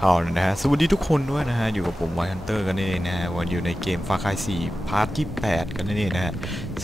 เอาละนะฮะสวัสดีทุกคนด้วยนะฮะอยู่กับผมไวฮันเตอร์กันนี่นเองนะฮะวันอยู่ในเกมฟาคาย4พาร์ทที่ 8 กันนั่นเองนะฮะ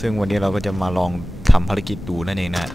ซึ่งวันนี้เราก็จะมาลองทำภารกิจดูนั่นเองนะ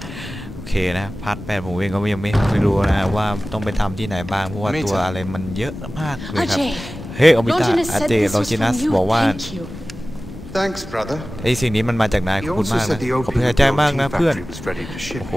โอเคนะพาร์ท8ผมเองก็ยังไม่ไม่รู้นะฮะว่าต้องไปทำที่ไหนบ้างเพราะว่าตัวอะไรมันเยอะมากเลยครับ Ajay, เฮ้ยอมิตา Longinus อา said เจ this ลอ was จินัส from you. บอกว่า Thank you. Thanks, brother. ไอ้สิ่งนี้มันมาจากนายข He อบคุณ also มาก said นะ the ขอบ opium คุณใจมากนะ protein เพื่อน factory was ready to ship. โอ้โห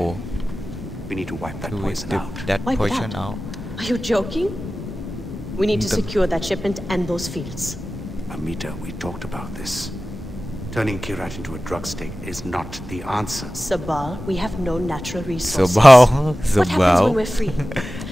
We need to wipe that do it poison the, out. that Wipe it poison out. out Are you joking? We need to The- secure that shipment and those fields. Amita, we talked about this. Turning Kirat into a drug state is not the answer. Sabal, we have no natural resources. Sabal. What happens Sabal. when we're free?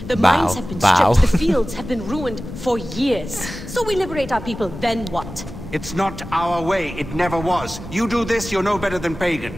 The Bow. mines have been Bow. stripped, the fields have been ruined for years. So we liberate our people, then what? It's not our way. It never was. You do this, you're no better than pagan.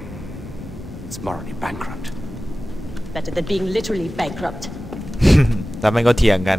It's morally bankrupt. Better than being literally bankrupt. แล้วมันก็เถียงกัน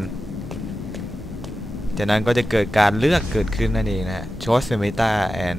จากนั้นก็จะเกิดการเลือกเกิดขึ้นนั่นเองนะชอสเซมิต้าแอน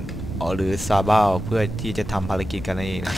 หรือซาบ้าเพื่อที่จะทำภารกิจกันนั่นเองนะ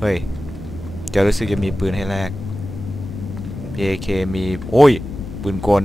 เฮ้ยจะรู้สึกจะมีปืนให้แลก PK มีโอ้ย ปืนกล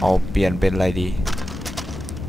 เอาเปลี่ยนเป็นอะไรดี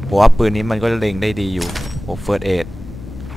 ผมว่าปืนนี้มันก็เล็งได้ดีอยู่โอ้เฟิร์สเอด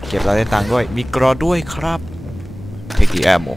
เก็บเราได้ตังค์ด้วย มีกรอด้วยครับเทกีแอมโม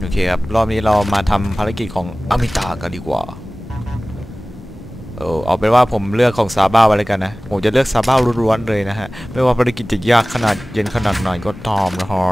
โอเคครับ รอบนี้เรามาทำภารกิจของอมิตากันดีกว่า เออเอาเป็นว่าผมเลือกของซาบ้าไว้เลยกันนะ ผมจะเลือกซาบ้าล้วนๆเลยนะฮะ ไม่ว่าภารกิจจะยากขนาดเย็นขนาดไหนก็ตามนะฮะ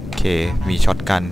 โอเค มีช็อตกัน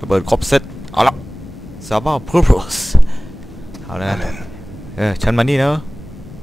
ระเบิดครบเซตเอาละซาบ้าพ u r p o s e เอาแล้วนะเออฉันมานี่เนอะ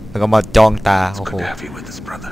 แล้วก็มาจองตา It's โอ้โห good to have you with us, brother.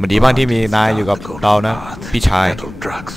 มันดีมากที่มีนายอยู่กับเรานะ พี่ชาย Peddle drugs.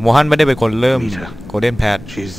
โมฮันไม่ได้เป็นคนเริ่มมีเธอโกลเด้นแพด She's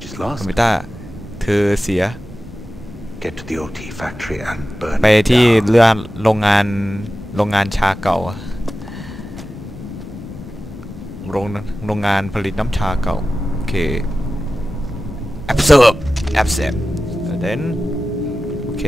she's คอ lost. มพิวต้าเธอเสีย Get to the OT factory and burn ไป it ที่ down. เรือโรงงานโรงงานชาเก่าอะโรงโรงงานผลิตน้ำชาเก่า โอเค absorb absorb then โอเค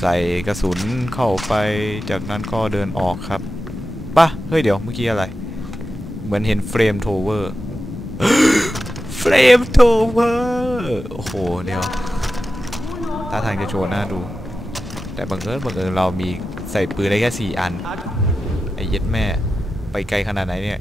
ใส่กระสุนเข้าไปจากนั้นก็เดินออกครับ ป่ะเฮ้ยเดี๋ยวเมื่อกี้อะไร เหมือนเห็นเฟรมโทเวอร์เฟรมโทเวอร์โอ้โหเดี๋ยวท่าทางจะโชว์หน้าดู แต่บังเอิญบังเอิญเรามีใส่ปืนได้แค่สี่อัน ไอ้เย็ดแม่ ไปไกลขนาดไหนเนี่ย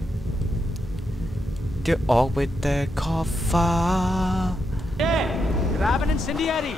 จะออกไปแต่ขอบฟ้า Hey, grab an incendiary.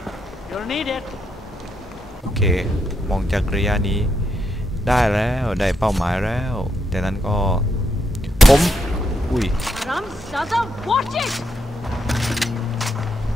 You'll need it. โอเค มองจากระยะนี้ ได้แล้วได้เป้าหมายแล้วจากนั้นก็ผมอุ้ย Ram, Sada, watch it!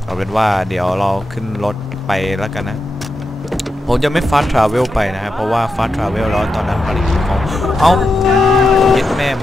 เอาเป็นว่าเดี๋ยวเราขึ้นรถไปแล้วกันนะผมจะไม่ฟาสต์ทราเวลไปนะครับเพราะว่าฟาสต์ทราเวลแล้วตอนนั้นภารกิจของเอาเย็ดแม่ม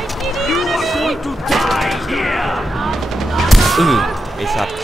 I see the enemy! อือไอสัตว์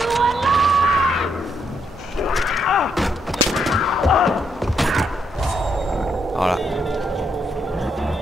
เอาละ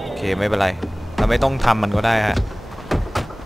โอเคไม่เป็นไร เราไม่ต้องทำมันก็ได้ฮะ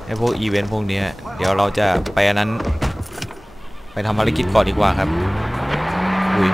ไอพวกอีเวนต์พวกเนี้ยเดี๋ยวเราจะไปอันนั้น ไปทำภารกิจก่อนดีกว่าครับอุ้ย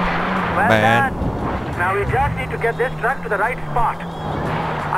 Well แบน done. Now we just need to get this truck to the right spot.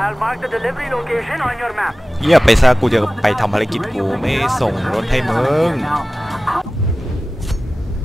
I'll mark the delivery location on your map. เฮียไปซะกูจะไปทำภารกิจกูไม่ส่งรถให้มึง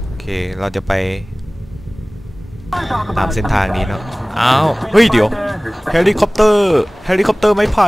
โอเคเราจะไป ตามเส้นทางนี้เนาะอ้าวเฮ้ยเดี๋ยวเฮลิคอปเตอร์เฮลิคอปเตอร์ไม้ไผ่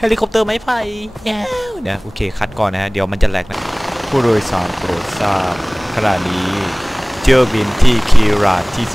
เฮลิคอปเตอร์ไม้ไผ่แย่เนี่ยโอเคคัดก่อนนะฮะเดี๋ยวมันจะแหลกนะ ผู้โดยสารโปรดทราบขณะนี้เที่ยวบินที่คีราดที่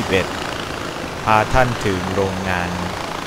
11 พาท่านถึงโรงงาน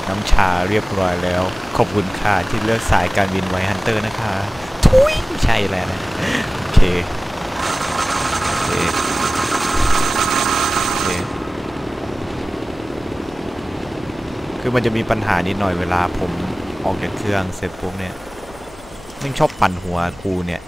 น้ำชาเรียบร้อยแล้ว ขอบคุณค่ะที่เลือกสายการบินไวฮันเตอร์นะคะทุยไม่ใช่แล้วนะ โอเค โอเค โอเค คือมันจะมีปัญหานิดหน่อยเวลาผมออกจากเครื่องเสร็จปุ๊บเนี่ยม่งชอบปั่นหัวกูเนี่ย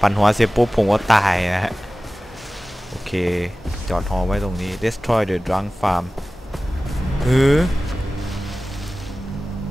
ปั่นหัวเสร็จปุ๊บผมก็ตายนะฮะ โอเค จอดฮอไว้ตรงนี้ destroy the drunk farm ฮือ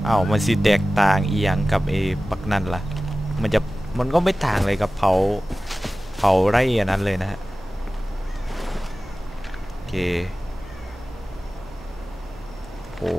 อ้าวมันสิแตกต่างอีหยังกับไอ้ปักนั่นล่ะ มันจะมันก็ไม่ต่างเลยกับเผาเผาไร่อันนั้นเลยนะฮะ โอเค โอ้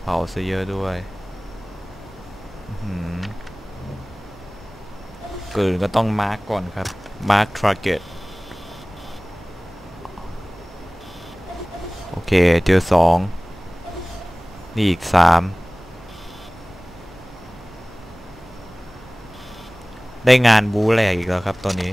เผาซะเยอะด้วยหือเกินก็ต้องมาร์กก่อนครับ มาร์กทาร์เก็ตโอเค เจอสองนี่อีกสามได้งานบูแหลกอีกแล้วครับตัวนี้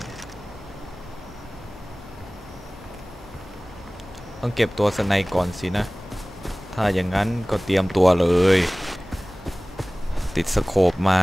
ต้องเก็บตัวสไนก่อนสินะ ถ้าอย่างนั้นก็เตรียมตัวเลย ติดสโคปมา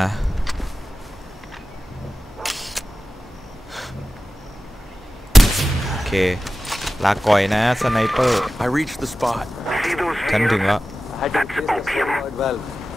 โอเค ลาก่อยนะ สไนเปอร์ I reached the spot. See those ฉันถึง fields? แล้ว That's opium.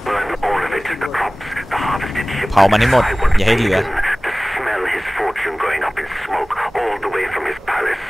Burn all of it. The crops, the harvested shipments. เผามันให้หมด I want อย่าให้เหลือ Pagan to smell his fortune going up in smoke all the way from his palace.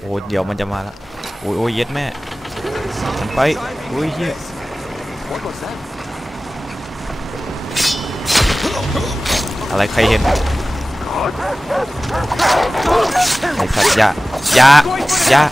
โอ้เดี๋ยวมันจะมาแล้วโอ้ยโอ้ยเย็ดแม่มัน ไปโอ้ยเฮียอะไรใครเห็นไอ้สัตว์ยายายา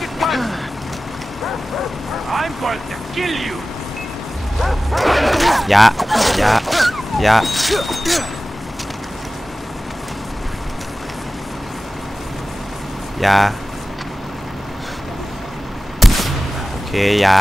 อย่าอย่าอย่าอย่าโอ เคยา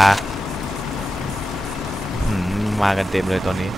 หืมมากันเต็มเลยตอนนี้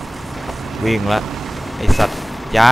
วิ่งละไอสัตว์ยา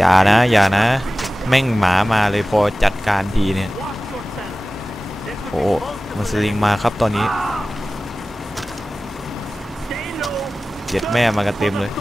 ยานะอย่านะ แม่งหมามาเลยพอจัดการทีเนี่ยโอ้มันสลิงมาครับตอนนี้เจ็ดแม่มากันเต็มเลย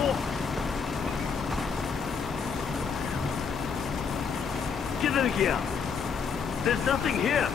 Get in here. There's nothing here.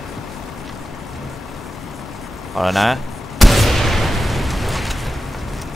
เอาแล้วนะ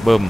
บึม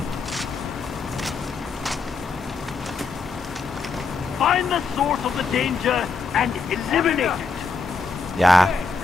Find the source of the danger and eliminate it. อย่า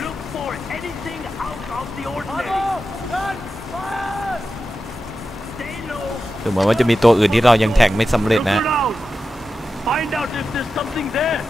Look for anything out of the ordinary. Stay low. ดูเหมือนว่าจะมีตัวอื่นที่เรายังแท็กไม่สำเร็จ Look นะ around. Find out if there's something there.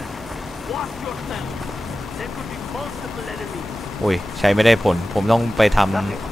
อ้ยใช้ไม่ได้ผล ผมต้องไปท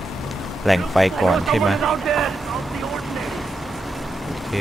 ำแหล่งไฟก่อนใช่ไหมโอเค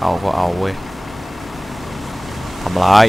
เอาก็เอาเว้ยทำร้าย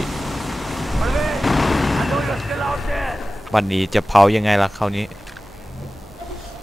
วันนี้จะเผายังไงล่ะคราวนี้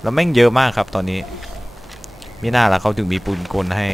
แล้วแม่งเยอะมากครับตอนนี้มิน่าล่ะเขาถึงมีปืนกลให้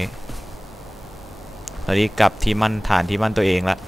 ตอนนี้กลับที่มั่นฐานที่มั่นตัวเองละ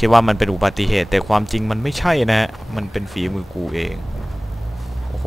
คิดว่ามันเป็นอุบัติเหตุ แต่ความจริงมันไม่ใช่นะมันเป็นฝีมือกูเองโอ้โห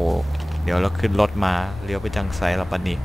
เดี๋ยวเราขึ้นรถมาเลี้ยวไปจังไซละปันนี่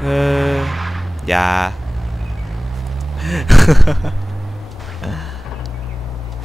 เอออย่า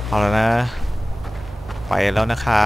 เอาแล้วนะ ไปแล้วนะคะ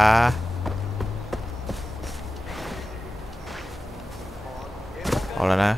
เอาแล้วนะ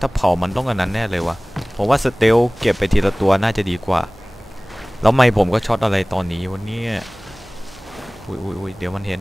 ถ้าเผามันต้องอันนั้นแน่เลยวะผมว่าสเตลเก็บไปทีละตัวน่าจะดีกว่า แล้วไม่ผมก็ช็อตอะไรตอนนี้วันนี้อุ้ยอุ้ยอุ้ยเดี๋ยวมันเห็น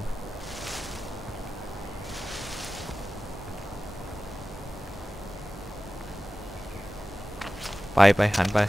ไปไปหันไป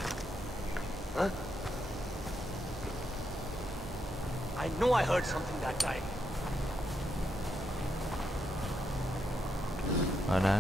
I know I heard something that time. เอานะ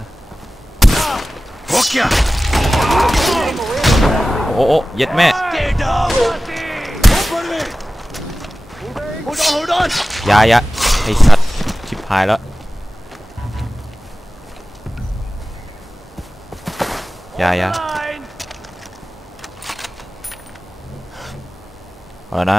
Hook ya! โอ้โอ้เย็ดแม่ Stay down! Open me! Hold on, hold on! อ ยาอยาไอสัตว์ชิบหายแล้วอยาอยา Line. เอาแล้วนะ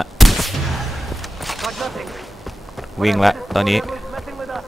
วิ่งละตอนนี้ Messing with us.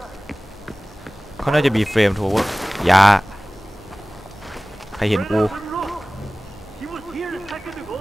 เขาน่าจะมีเฟรมโทเวอร์ยาใครเห็นกู Look. He was here a second ago.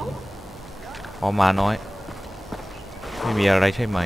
เอามาน้อย ไม่มีอะไรใช่ไหม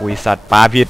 อุ้ยสัตว์ปลาผิด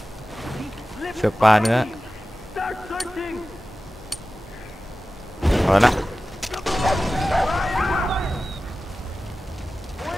เสือกปลาเนื้อเอาแล้วนะ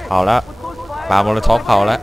เผาแล้วปลามโลท็อกเผาแล้ว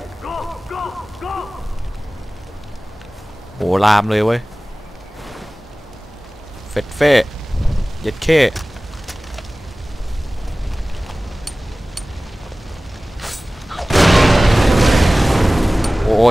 โหลามเลยเว้ย เฟดเฟ่เย็ดเข้โอ้โห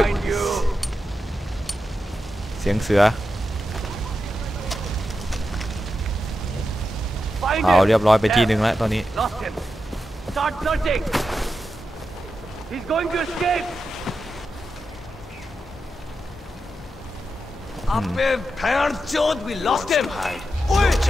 เสี ยงเสือ Find เอา him. เรียบร้อยไปที่หนึ่งแล้วตอนนี้ Lost him. Start searching. He's going to escape. Abbe Perchod, we lost him. Oi! Is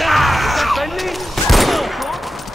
that friendly?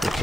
โอเค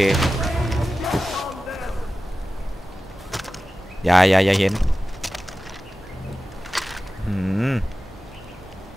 อย่าอย่าอย่าเห็น หืม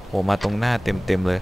โผล่มาตรงหน้าเต็มเต็มๆเลย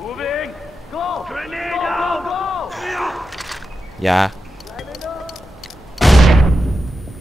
Moving. Go. Grenade out. Go. อย่า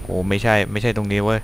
โอ้ไม่ใช่ไม่ใช่ตรงนี้เว้ย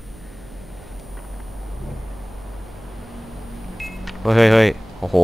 เฮ้ยเฮ้ยเฮ้ยโอ้โห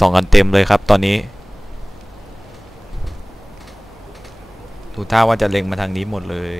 สองอันเต็มเลยครับตอนนี้ดูท่าว่าจะเล็งมาทางนี้หมดเลย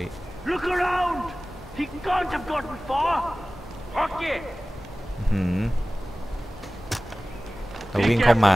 เราวิ่งเข้ามา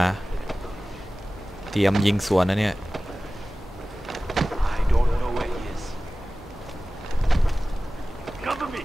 เตรียมยิงสวนนะเนี่ย I don't know where he is. Cover me.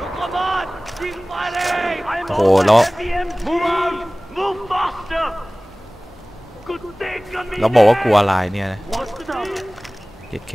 Look on! He's firing! I'm โอ้โห over. แล้ว Heavy MG. Move out! Move faster! Good thing on me เราบอกว่ากลัวลายเนี่ยนะ What's the number? เจ็ดเค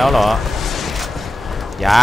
แล้วเหรออย่า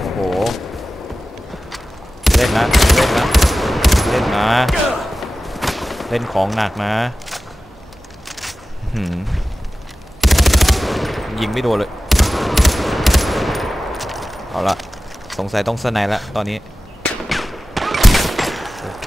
โอ้โห เล่นนะ เล่นนะ เล่นนะ เล่นของหนักนะหืมยิงไม่โดนเลย เอาละ สงสัยต้องสไนด์ละตอนนี้ โอเค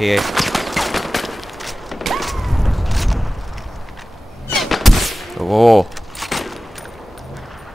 โอ้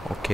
โอเค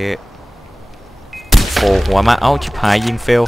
โผล่หัวมา เอ้า ชิบหายยิงเฟล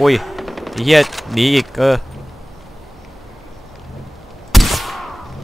อุ้ยเหี้ยหนีอีก เออ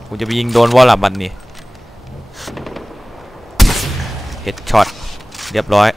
กูจะไปยิงโดนวอลลับบันนี่เฮดช็อต เรียบร้อย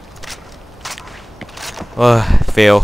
เออเฟล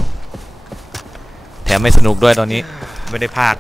แถมไม่สนุกด้วยตอนนี้ ไม่ได้พาก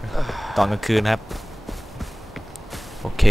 ตอนกลางคืนครับ โอเค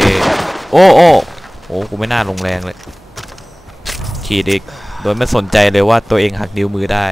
โอ้โอ้โอ้กูไม่น่าลงแรงเลยขีดอีกโดยไม่สนใจเลยว่าตัวเองหักนิ้วมือได้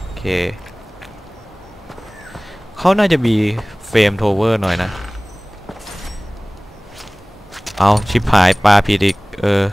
โอเคเขาน่าจะมีเฟรมโทเวอร์หน่อยนะ เอาชิปหายปลาผิดอีกเออ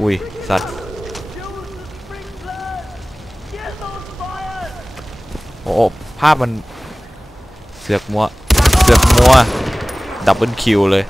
อุ้ย สัตว์ โอ้โหภาพมันเสือกมัว เสือกมัว ดับเบิลคิวเลย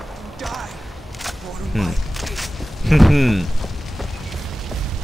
ฮึ่ม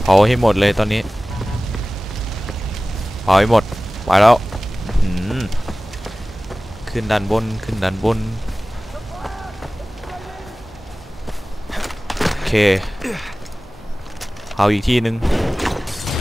เผาให้หมดเลยตอนนี้ เผาให้หมด ไปแล้วขึ้นด้านบน ขึ้นด้านบน โอเคเอาอีกที่นึง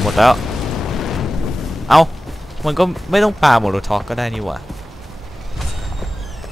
หมดแล้ว เอามันก็ไม่ต้องปาโมโลท็อกก็ได้นี่หว่า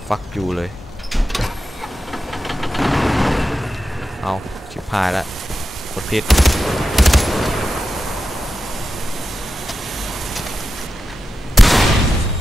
ฟักอยู่เลย เอาชิบหายละกดผิด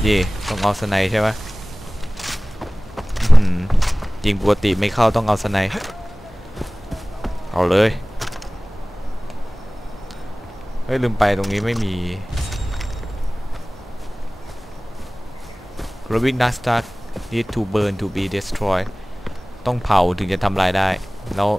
เย่ต้องเอาสไนด์ใช่ไหมยิงปกติไม่เข้าต้องเอาสไนด์เอาเลย เฮ้ยลืมไปตรงนี้ไม่มี Rubbing Dust Dark need to burn to be destroyed ต้องเผาถึงจะทำลายได้ แล้ว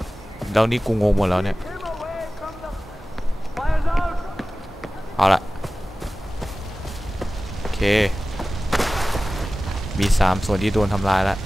แล้วนี่กูงงหมดแล้วเนี่ย เอาละโอเค มีสามส่วนที่โดนทำลายแล้ว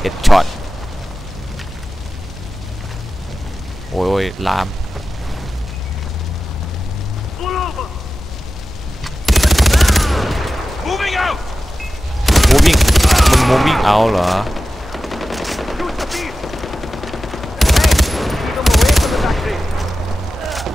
เฮดช็อตโอ้ยโอ้ยลาม Pull over! Moving out! moving มึง moving out เหรอ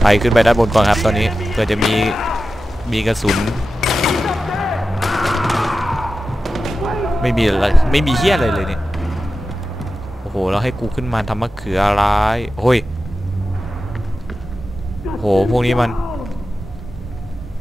ไปขึ้นไปด้านบนก่อนครับตอนนี้เพื่อจะมีมีกระสุน ไม่มีอะไรไม่มีเฮี้ยอะไรเลยเนี่ย โอ้โห แล้วให้กูขึ้นมาทำมะเขืออะไรโอ้ยโห พวกนี้มัน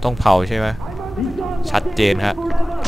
ต้องเผาใช่ไหมชัดเจนฮะ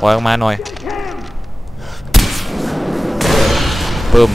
ปล่อยออกมาหน่อย ปึ้ม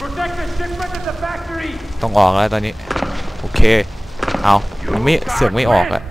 Protect the shipment at the factory! ต้องออกแล้วตอนนี้ โอเค เอามันไม่เสือกไม่ออกอะ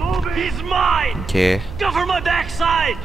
Move it! He's mine! โอเค Cover my backside!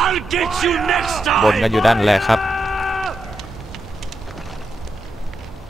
I'll get you next บนกันอยู่ด้านแรกครับ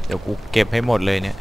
เดี๋ยวกูเก็บให้หมดเลยเนี่ย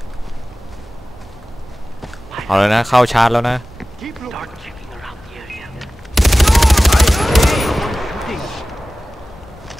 เอาแล้วนะ เข้าชาร์จแล้วนะ Start checking around the area.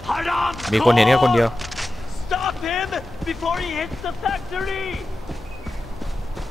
Hold on! มีคนเห็นแค่คนเดียว Stop him before he hits the factory!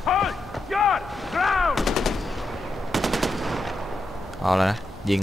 Halt! Guard! Ground! เอาแล้วนะยิง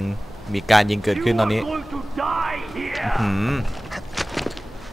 มีการยิงเกิดขึ้นตอนนี้ You are going to die here! หืม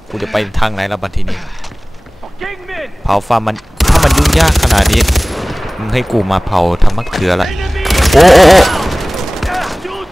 กูจะไปทางไหนแล้วบัดทีนี้ Kingman! เผาฟาร์มมันถ้ามันยุ่งยากขนาดนี้มึงให้กูมาเผาทำมะเขืออะไร Enemy! โอ้โอ้โอ้ Shoot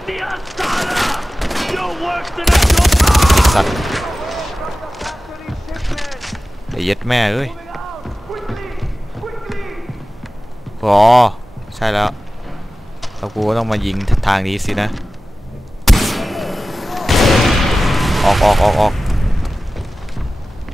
ไอเย็ดแม่เอ้ยอ๋อใช่แล้วแล้วกูก็ต้องมายิงทางนี้สินะ ออกออกออกออก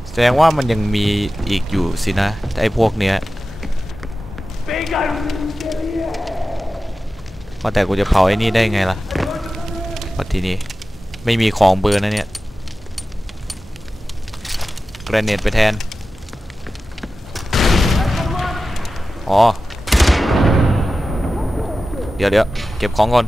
แสดงว่ามันยังมีอีกอยู่สินะไอพวกเนี้ยว่าแต่กูจะเผาไอ้นี่ได้ไงล่ะปัทีนี้ไม่มีของเบอร์นะเนี่ยเกรเนตไปแทน อ๋อ เดี๋ยวเดี๋ยวเก็บของก่อน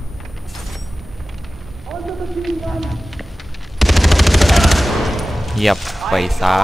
เงียบไปซะ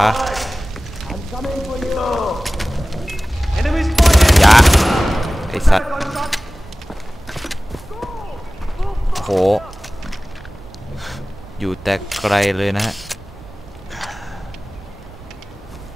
อย่าไอสัตว์โหอยู่แต่ไกลเลยนะฮะ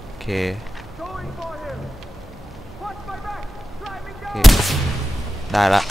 โอเค โอ เคได้ละ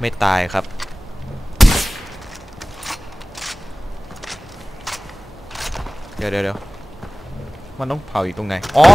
ไม่ตายครับ เดี๋ยวเดี๋ยวมันต้องเผาอีกตรงไหน อ๋อ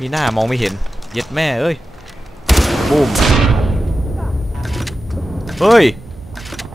มีหน้ามองไม่เห็น เย็ดแม่ เอ้ย บูม เฮ้ย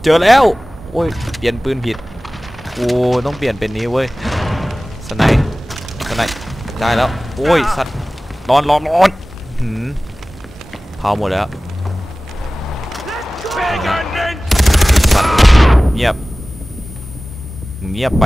เจอแล้ว โอ้ย เปลี่ยนปืนผิดกูต้องเปลี่ยนเป็นนี้เว้ย สไนป์สไนป์ได้แล้ว โอ้ย สัตว์ ร้อนร้อนร้อนหืมเผาหมดแล้วเงียบเงียบไป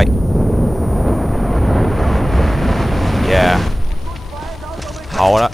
แย่เผาละ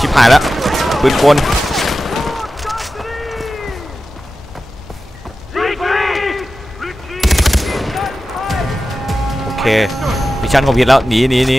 ชิบหายแล้วปืนกล Retreat! Retreat! โอ เคมิชชั่นคอมพลีทแล้วหนีหนีหนี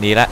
หนีละ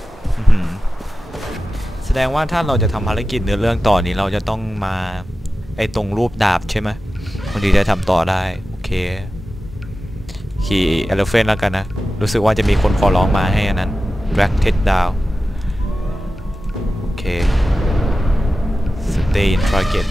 แสดงว่าถ้าเราจะทำภารกิจเนื้อเรื่องต่อนี้เราจะต้องมาไอตรงรูปดาบใช่ไหมบางทีจะทำต่อได้โอเคขี่เอลเฟนแล้วกันนะ รู้สึกว่าจะมีคนขอร้องมาให้อันนั้น Black t e d Down โอเค Stay in target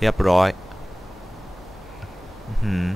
เรียบร้อย อื้อหือ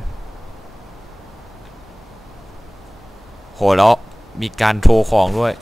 โหแล้วมีการโทรของด้วย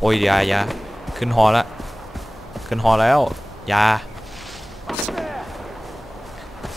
โอ้ยอยาอยาขึ้นฮอแล้วขึ้นฮอแล้วอยา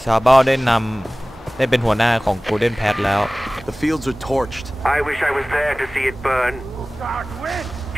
ซาเบ้าได้นำได้เป็นหัวหน้าของ Golden Path แล้ว The fields are torched. I wish I was there to see it burn.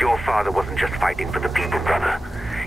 Your father wasn't just fighting for the people, brother.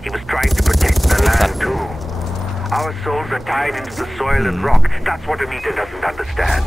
He was trying to protect the land, too. Our souls are tied into the soil and rock. That's what Amita doesn't understand.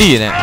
นี่เนี่ย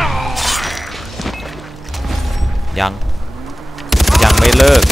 ยัง ยังไม่เลิก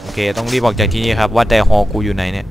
โอเค ต้องรีบออกจากที่นี่ครับ ว่าแต่ฮอกูอยู่ไหนเนี่ย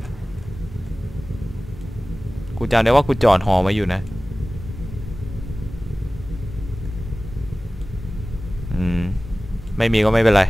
กูจำได้ว่ากูจอดฮอไว้อยู่นะ อืม ไม่มีก็ไม่เป็นไร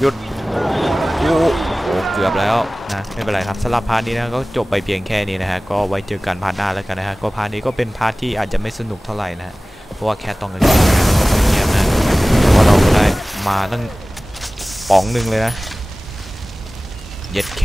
หยุดโอ้โหเกือบแล้ว นะไม่เป็นไรครับสำหรับพาร์ทนี้นะก็จบไปเพียงแค่นี้นะฮะก็ไว้เจอกันพาร์ทหน้าแล้วกันนะฮะก็พาร์ทนี้ก็เป็นพาร์ทที่อาจจะไม่สนุกเท่าไหร่นะฮะเพราะว่าแค่ต้องกันเงียบนะเพราะเราได้มาตั้งป๋องหนึ่งเลยนะเย็ดเค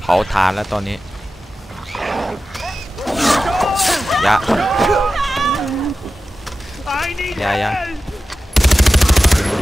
เผาทานแล้วตอนนี้ยะยายา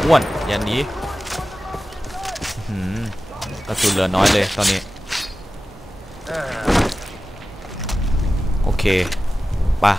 อ้วนอย่าหนีอื้อหือ กระสุนเหลือน้อยเลยตอนนี้โอเคไป่ะ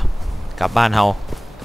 กลับบ้านเฮา